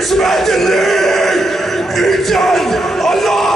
İsmet'in İlcan Allah!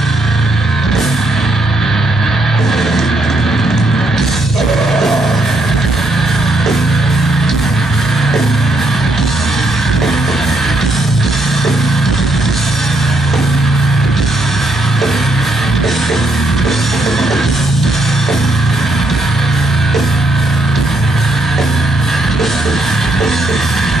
Thank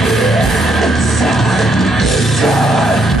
Time, time, time.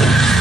you